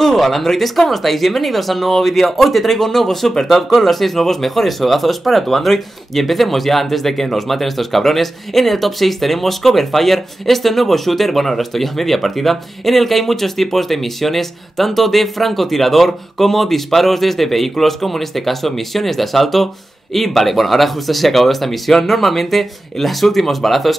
Hola androides, ¿cómo estáis? Bienvenidos a un nuevo vídeo. Hoy te traigo un nuevo super top con los 6 nuevos mejores juegazos para tu Android. Y empecemos ya antes de que nos maten estos cabrones. En el top 6 tenemos Cover Fire, este nuevo shooter, bueno ahora estoy a media partida, en el que hay muchos tipos de misiones, tanto de francotirador como disparos desde vehículos, como en este caso misiones de asalto. Y vale, bueno, ahora justo se ha acabado esta misión. Normalmente los últimos balazos,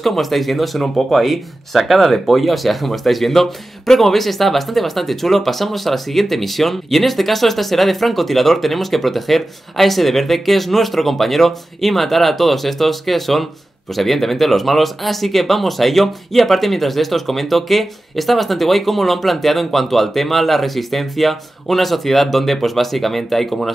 como estáis viendo, son un poco ahí sacada de polla, o sea, como estáis viendo. Pero como veis está bastante, bastante chulo. Pasamos a la siguiente misión. Y en este caso esta será de francotirador. Tenemos que proteger a ese de verde, que es nuestro compañero, y matar a todos estos que son pues evidentemente los malos, así que vamos a ello. Y aparte, mientras de esto os comento que está bastante guay como lo han planteado en cuanto al tema, la resistencia, una sociedad donde pues básicamente hay como una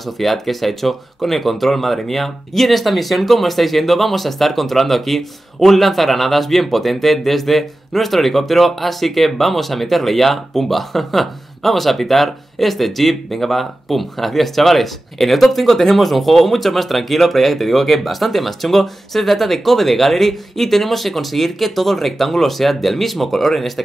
sociedad que se ha hecho con el control, madre mía. Y en esta misión, como estáis viendo, vamos a estar controlando aquí un lanzagranadas bien potente desde nuestro helicóptero, así que vamos a meterle ya, pumba. Vamos a pitar este jeep, venga va, pum, adiós chavales. En el top 5 tenemos un juego mucho más tranquilo, pero ya te digo que bastante más chungo. Se trata de Cove de Gallery y tenemos que conseguir que todo el rectángulo sea del mismo color. En este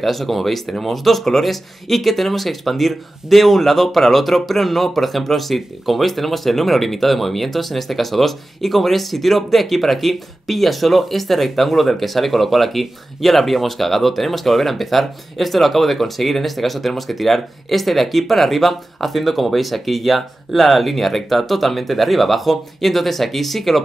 caso, como veis, tenemos dos colores y que tenemos que expandir de un lado para el otro, pero no, por ejemplo, si, como veis, tenemos el número limitado de movimientos, en este caso 2, y como veis, si tiro de aquí para aquí, pilla solo este rectángulo del que sale, con lo cual aquí ya lo habríamos cagado. Tenemos que volver a empezar. Esto lo acabo de conseguir, en este caso tenemos que tirar este de aquí para arriba, haciendo como veis aquí ya la línea recta totalmente de arriba abajo, y entonces aquí sí que lo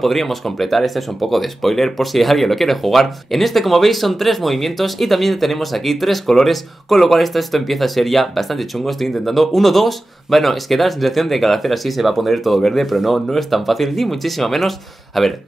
podríamos completar, este es un poco de spoiler por si alguien lo quiere jugar. En este como veis son tres movimientos y también tenemos aquí tres colores, con lo cual esto, esto empieza a ser ya bastante chungo, estoy intentando uno, dos, bueno, es que da la sensación de que al hacer así se va a poner todo verde, pero no, no es tan fácil, ni muchísimo menos. A ver,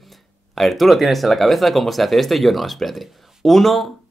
a ver, tú lo tienes en la cabeza cómo se hace este, yo no, espérate. Uno,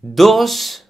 dos...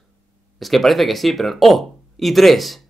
Es que parece que sí, pero... ¡Oh! Y 3.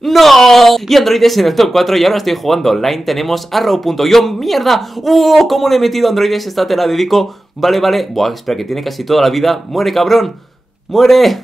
¡No! Y androides en el top 4 y ahora estoy jugando online. Tenemos arrow.io. ¡Mierda! ¡Uh! ¿Cómo le he metido a androides? Esta te la dedico. Vale, vale. Buah, espera, que tiene casi toda la vida. ¡Muere, cabrón! ¡Muere!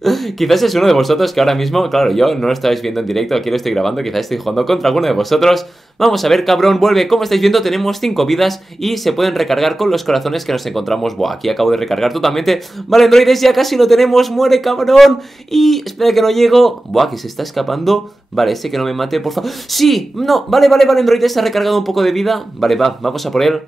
quizás es uno de vosotros que ahora mismo, claro, yo no lo estáis viendo en directo, aquí lo estoy grabando, quizás estoy jugando contra alguno de vosotros. Vamos a ver, cabrón, vuelve. Como estáis viendo, tenemos 5 vidas y se pueden recargar con los corazones que nos encontramos. Buah, aquí acabo de recargar totalmente. Vale, androides, ya casi lo tenemos. Muere, cabrón. Y espera que no llego. Buah, que se está escapando. Vale, ese que no me mate, por favor. ¡Sí! No, vale, vale, vale, androides, se ha recargado un poco de vida. Vale, va, vamos a por él.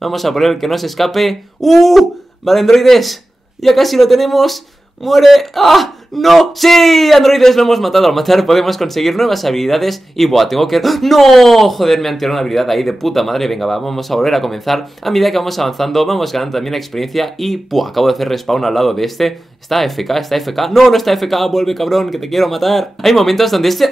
Vamos a por él, que no se escape. ¡Uh! Vale, androides, ya casi lo tenemos. ¡Muere! ¡Ah! ¡No! ¡Sí! Androides lo hemos matado. Al matar podemos conseguir nuevas habilidades. Y buah, tengo que... ¡No! Joder, me han tirado una habilidad ahí de puta madre. Venga, vamos a volver a comenzar. A medida que vamos avanzando, vamos ganando también experiencia. Y buah, acabo de hacer respawn al lado de este. Está FK, está FK. ¡No, no está FK! Vuelve, cabrón, que te quiero matar. Hay momentos donde este...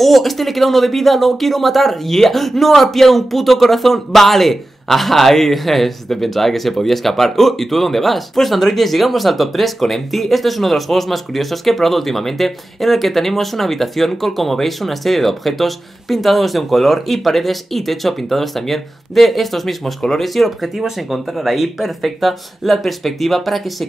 ¡Oh! Este le queda uno de vida. ¡Lo quiero matar! ¡Yeah! ¡No! Ha pillado un puto corazón. ¡Vale! Ahí, este pensaba que se podía escapar. ¡Uh! ¿Y tú dónde vas? Pues androides, llegamos al top 3 con Empty. Este es uno de los juegos más curiosos que he probado últimamente, en el que tenemos una habitación con, como veis, una serie de objetos pintados de un color y paredes y techo pintados también de estos mismos colores. Y el objetivo es encontrar ahí perfecta la perspectiva para que se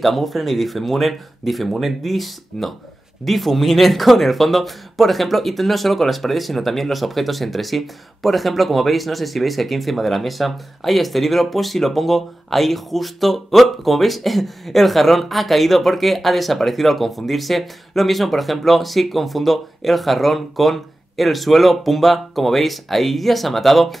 camuflen y difuminen, difuminen, dis... no difuminen con el fondo, por ejemplo, y no solo con las paredes, sino también los objetos entre sí. Por ejemplo, como veis, no sé si veis que aquí encima de la mesa hay este libro, pues si lo pongo ahí justo, como veis, el jarrón ha caído porque ha desaparecido al confundirse. Lo mismo, por ejemplo, si confundo el jarrón con el suelo, pumba, como veis, ahí ya se ha matado.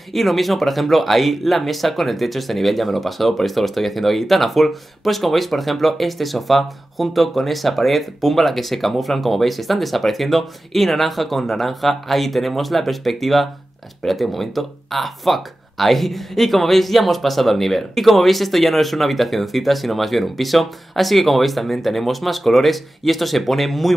Y lo mismo, por ejemplo, ahí la mesa con el techo, este nivel ya me lo he pasado, por esto lo estoy haciendo ahí tan a full. Pues como veis, por ejemplo, este sofá junto con esa pared, pumba, la que se camuflan, como veis, están desapareciendo. Y naranja con naranja, ahí tenemos la perspectiva... Espérate un momento. ¡Ah, fuck! Ahí. Y como veis ya hemos pasado al nivel. Y como veis esto ya no es una habitacioncita sino más bien un piso. Así que como veis también tenemos más colores y esto se pone muy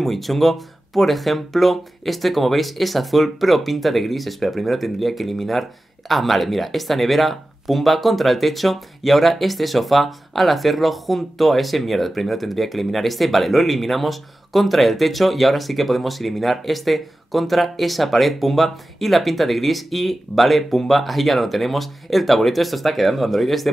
muy chungo. Por ejemplo, este como veis es azul pero pinta de gris. Espera, primero tendría que eliminar... Ah, vale, mira, esta nevera pumba contra el techo y ahora este sofá al hacerlo junto a ese mierda. Primero tendría que eliminar este, vale, lo eliminamos contra el techo y ahora sí que podemos eliminar este contra esa pared, pumba, y la pinta de gris y vale, pumba, ahí ya lo tenemos, el tabuleto, esto está quedando androides de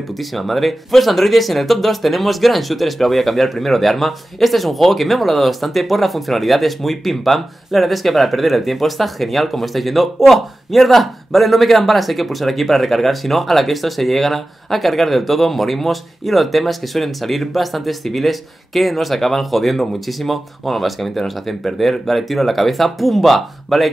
putísima madre. Pues androides en el top 2 tenemos Grand Shooter, pero voy a cambiar primero de arma. Este es un juego que me ha molado bastante por la funcionalidad, es muy pim pam, la verdad es que para perder el tiempo está genial, como estáis viendo. ¡Oh! ¡Mierda! Vale, no me quedan balas, hay que pulsar aquí para recargar, si no, a la que se llegan a, a cargar del todo, morimos, y lo tema es que suelen salir bastantes civiles que nos acaban jodiendo muchísimo, bueno, básicamente nos hacen perder. Vale, tiro en la cabeza, ¡pumba! Vale, hay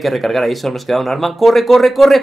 que recargar ahí, solo nos queda un arma. ¡Corre, corre, corre!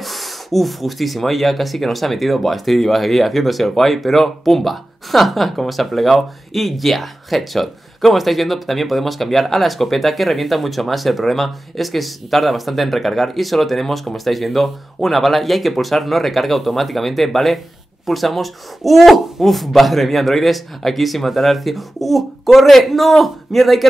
Uf, justísimo, ahí ya casi que nos ha metido. Buah, estoy aquí haciéndose el guay, pero ¡pumba! Como se ha plegado. Y ya, headshot. Como estáis viendo, también podemos cambiar a la escopeta que revienta mucho más. El problema es que tarda bastante en recargar y solo tenemos, como estáis viendo, una bala y hay que pulsar no recarga automáticamente, ¿vale? Pulsamos. ¡Uh! ¡Uf! Madre mía, androides. Aquí sin matar al cielo. ¡Uh! ¡Corre! ¡No! ¡Mierda, hay que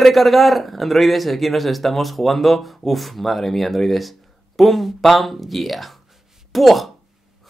recargar! Androides, aquí nos estamos jugando. ¡Uf! Madre mía, androides. ¡Pum! ¡Pam! ¡Yeah! ¡Puah!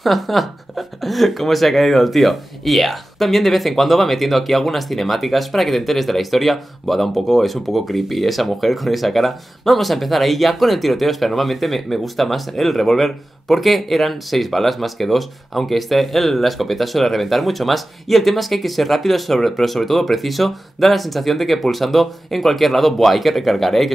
¿Cómo se ha caído el tío? Yeah. También de vez en cuando va metiendo aquí algunas cinemáticas para que te enteres de la historia. Buah, da un poco, es un poco creepy esa mujer con esa cara. Vamos a empezar ahí ya con el tiroteo, pero normalmente me, gusta más el revólver porque eran 6 balas más que 2, aunque este, la escopeta suele reventar mucho más. Y el tema es que hay que ser rápido, sobre, pero sobre todo preciso. Da la sensación de que pulsando en cualquier lado, buah, hay que recargar, ¿eh? hay que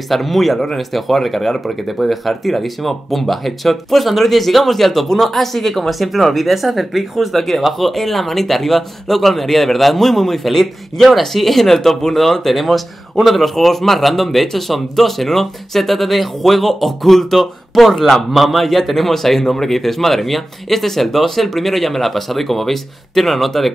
estar muy al oro en este juego a recargar porque te puede dejar tiradísimo. Pumba, headshot. Pues androides, llegamos ya al top 1, así que como siempre no olvides hacer clic justo aquí debajo en la manita arriba, lo cual me haría de verdad muy muy muy feliz. Y ahora sí, en el top 1 tenemos uno de los juegos más random, de hecho son dos en uno, se trata de Juego Oculto por la Mama, ya tenemos ahí un nombre que dices, madre mía, este es el 2, el primero ya me lo ha pasado y como veis tiene una nota de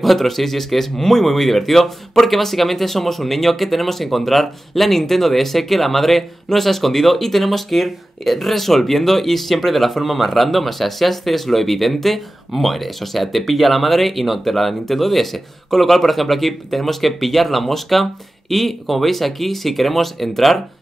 4.6 y es que es muy muy muy divertido porque básicamente somos un niño que tenemos que encontrar la Nintendo DS que la madre nos ha escondido y tenemos que ir eh, resolviendo y siempre de la forma más random, o sea, si haces lo evidente, mueres, o sea, te pilla la madre y no te la Nintendo DS. Con lo cual, por ejemplo, aquí tenemos que pillar la mosca y, como veis aquí, si queremos entrar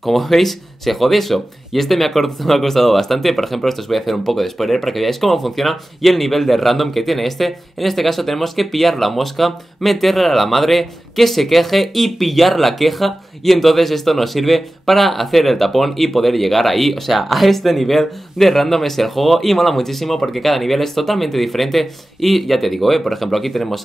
como veis, se jode eso. Y este me ha, costado bastante. Por ejemplo, esto os voy a hacer un poco de spoiler para que veáis cómo funciona y el nivel de random que tiene este. En este caso tenemos que pillar la mosca, meterla a la madre, que se queje y pillar la queja. Y entonces esto nos sirve para hacer el tapón y poder llegar ahí. O sea, a este nivel de random es el juego y mola muchísimo porque cada nivel es totalmente diferente. Y ya te digo, ¿eh? por ejemplo, aquí tenemos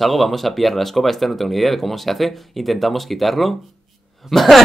algo. Vamos a pillar la escoba. Este no tengo ni idea de cómo se hace. Intentamos quitarlo.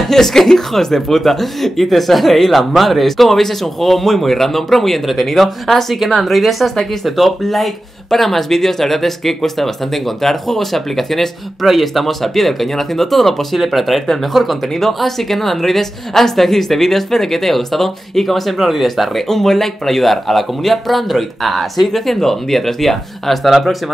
Es que hijos de puta. Y te sale ahí las madres. Como veis es un juego muy muy random, pero muy entretenido. Así que nada, androides, hasta aquí este top. Like para más vídeos. La verdad es que cuesta bastante encontrar juegos y aplicaciones, pero ahí estamos al pie del cañón haciendo todo lo posible para traerte el mejor contenido. Así que nada, androides, hasta aquí este vídeo. Espero que te haya gustado. Y como siempre no olvides darle un buen like para ayudar a la comunidad pro Android a seguir creciendo día tras día. Hasta la próxima,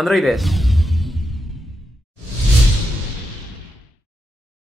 androides.